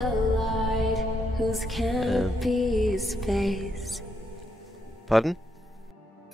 The light whose canopy is space. Pardon?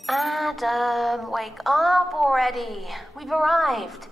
Adam, wake up already. We've arrived.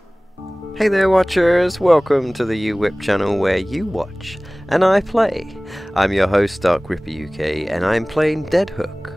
Hey there, watchers! Welcome to the UWIP channel where you watch and I play. I'm your host, Dark Ripper UK, and I'm playing Dead Hook.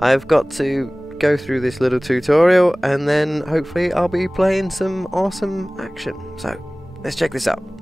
I've got to go through this little tutorial and then hopefully I'll be playing some awesome action. So, let's check this out.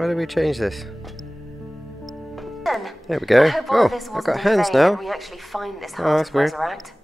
Why did we change this? There we go. I hope oh, I've got hands now. We actually find this Oh, that's weird. Resurrect.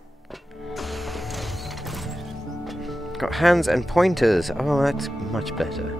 Got hands and pointers. Oh, that's much better.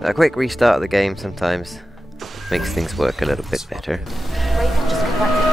A quick restart of the game sometimes makes things work a little bit better. Raven just conducted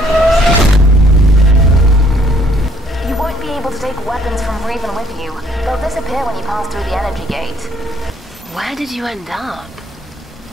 You won't be able to take weapons from Raven with you. They'll disappear when you pass through the energy gate. Where did you end up?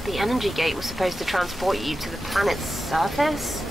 The energy gate was supposed to transport you to the planet's surface?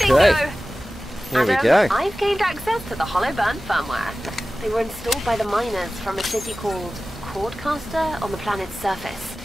Okay. Here we go. I've gained access to the Hollow Burn firmware. They were installed by the miners from a city called Cordcaster on the planet's surface.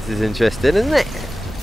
This is interesting, isn't it?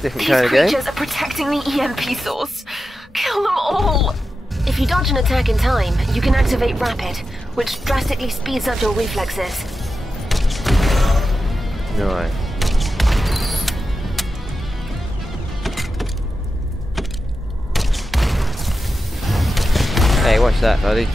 Different These kind of game. creatures are protecting the EMP source. Kill them all! If you dodge an attack in time, you can activate Rapid, which drastically speeds up your reflexes. Right. Hey, watch that, buddy.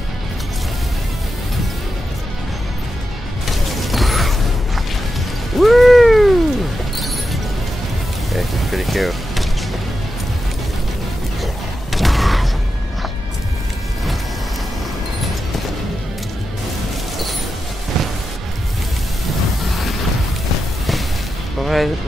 Woo! Is pretty cool.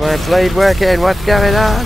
My, blade working, what's going on?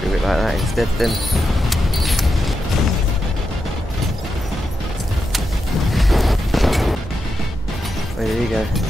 Do it like that instead then. Did he go?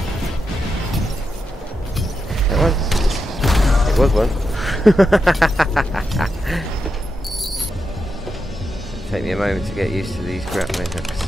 One. Take me a moment to get used to these grappling hooks.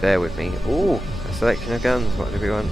Bear with me. Ooh, a selection of guns. What do we want?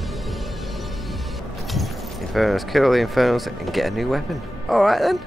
Infernals. Kill all the Infernals and get a new weapon. Alright then.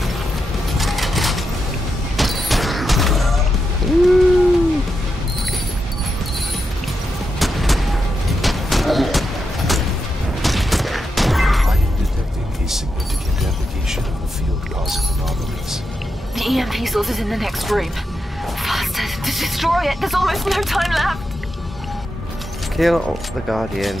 Source is in the next room. Faster, to destroy it! There's almost no time left! Kill the Guardian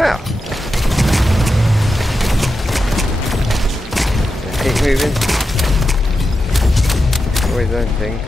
out. Just keep moving. Always own things.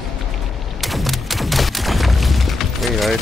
Reload.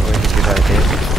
Always a good idea.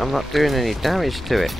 I'm not doing any damage to it.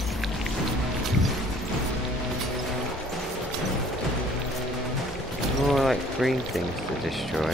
More like green things to destroy.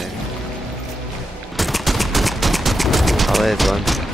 Oh, there's one.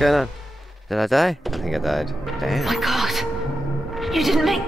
Going on? Did I die? I think I died. Damn. My god! You didn't make.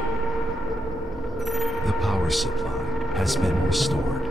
The power supply has been restored.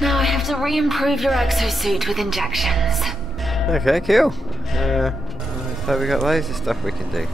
Now I have to re-improve your exosuit with injections. Okay, cool. Uh, so we got loads of stuff we can do.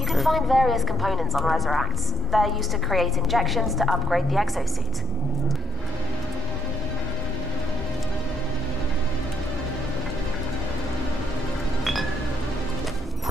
You can find various components on Resurrects. They're used to create injections to upgrade the exosuit.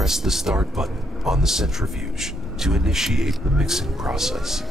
Press the start button on the centrifuge to initiate the mixing process.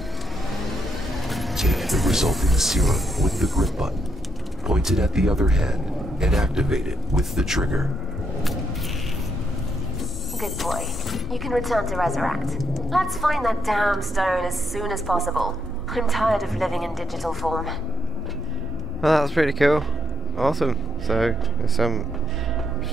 Take the resulting serum with the grip button, point it at the other hand, and activate it with the trigger. Good boy. You can return to Resurrect. Let's find that damn stone as soon as possible. I'm tired of living in digital form. Well, that was pretty cool. Awesome. So, there's some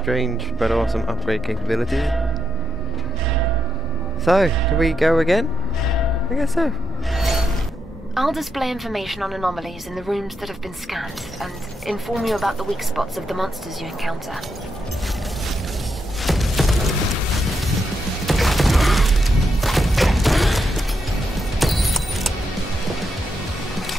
strange but awesome upgrade capabilities. So, do we go again? I guess so. I'll display information on anomalies in the rooms that have been scanned, and inform you about the weak spots of the monsters you encounter.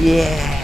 Yeah.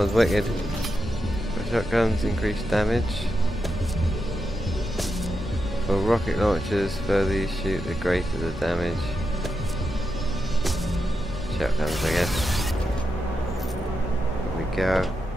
Was wicked. For shotguns, increase damage. For rocket launchers, further you shoot, the greater the damage. Shotguns, I guess. Here we go.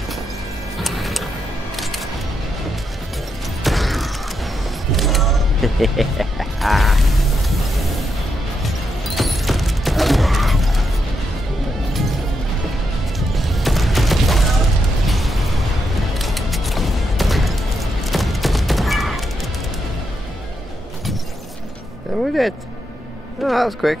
Quick.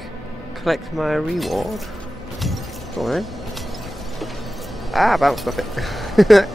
Collect my reward. Go on then. Ah, bounced off it.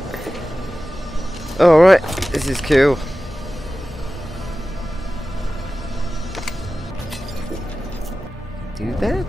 Alright, this is cool. Do that?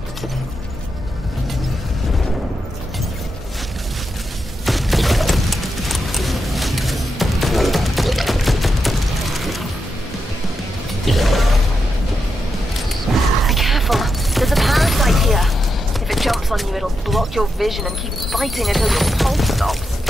Jumps on you, it'll block your vision and keep biting until your pulse stops.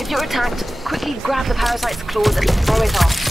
If you're attacked, quickly grab the parasite's claws and throw it off.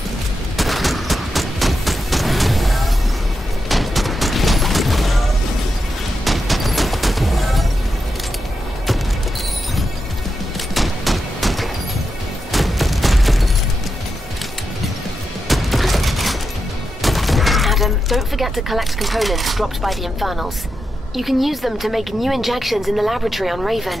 To collect components dropped by the Infernals. You can use them to make new injections in the laboratory on Raven.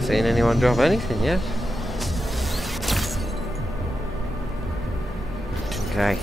Seen anyone drop anything yet. Okay,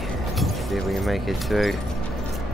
see if we can make it through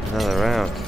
another round.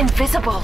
Invisible.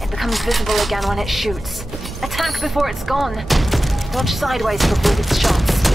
It becomes visible again when it shoots. Attack before it's gone. Dodge sideways to avoid its shots.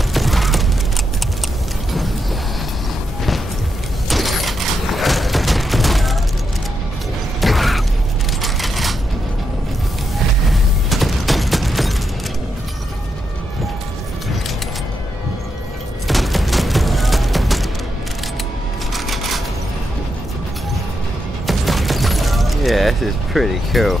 Pretty cool.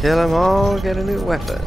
Kill them all, get a new weapon.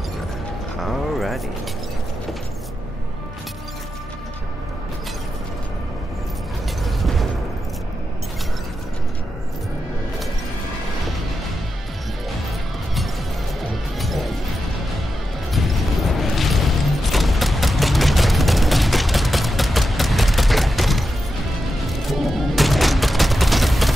Alrighty.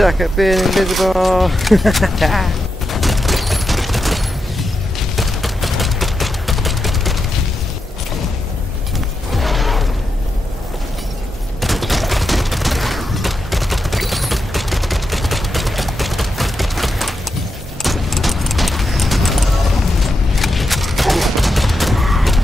Suck at being invisible!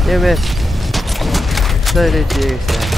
You missed. So did you, sir.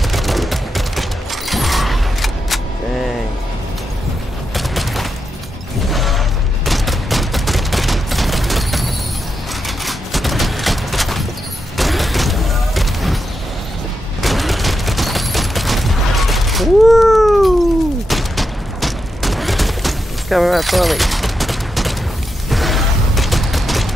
For me. Yeah.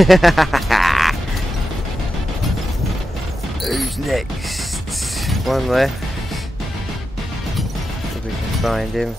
Who's next? One left. If we can find him.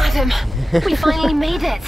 Adam, we finally made it.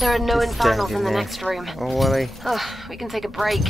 There are no Just infernals standing in the there. next room. Oh, Wally. Oh, we can take a break.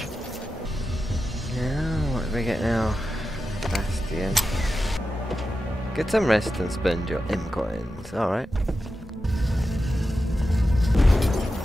Now, what do we get now? Bastion. Get some rest and spend your M coins. Alright.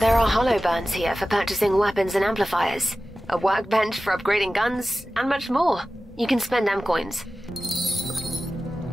There are hollow burns here for purchasing weapons and amplifiers, a workbench for upgrading guns, and much more. You can spend M coins.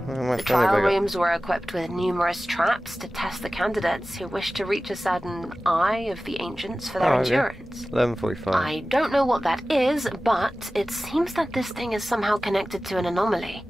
The trial have I got? rooms were equipped with numerous traps to test the candidates who wish to reach a certain eye of the ancients for their Oh, okay. endurance. 11.45. I don't know what that is, but it seems that this thing is somehow connected to an anomaly.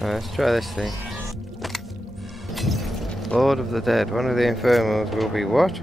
Uh, let's try this thing. Lord of the Dead. One of the infernals will be what?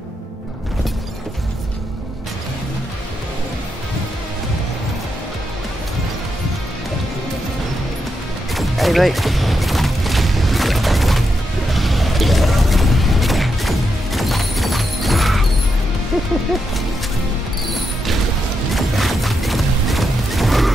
Hey mate.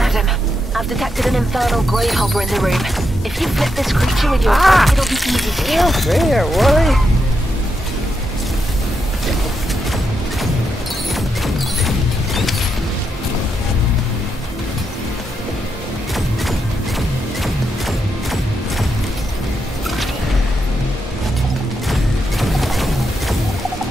Adam, I've detected an infernal grave hopper in the room. If you flip this creature with your Ah! it'll be easy to kill. There, Wally.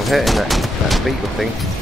I'm hurting that, that beetle thing.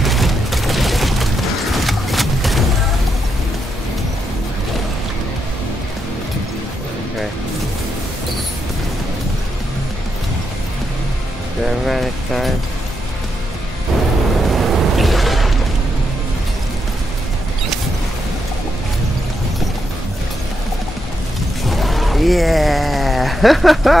Hahaha!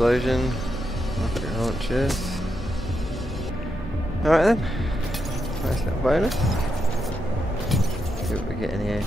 explosion. Rocket launchers. Alright then. Nice little bonus. See what we get in here.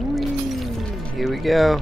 Whee! Here we go.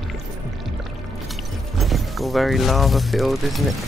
All very lava filled, isn't it?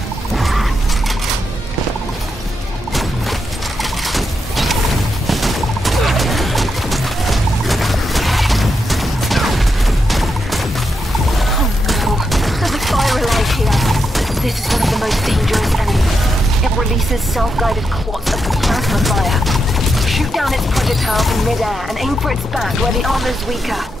In midair and aim for its back where the armor's weaker.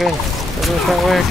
Working? Does this not work?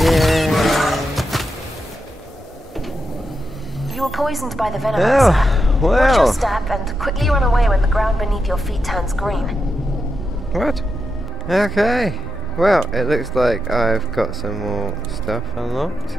Yeah. You were poisoned by the venom. Oh, Watch your step and quickly run away when the ground beneath your feet turns green. What? Okay. Well, it looks like I've got some more stuff unlocked.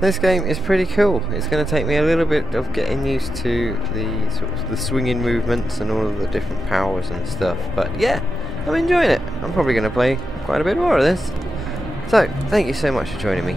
This game is pretty cool. It's going to take me a little bit of getting used to the sort of the swinging movements and all of the different powers and stuff. But yeah, I'm enjoying it. I'm probably going to play quite a bit more of this. So, thank you so much for joining me.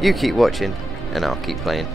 You keep watching, and I'll keep playing.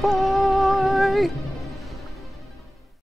Bye!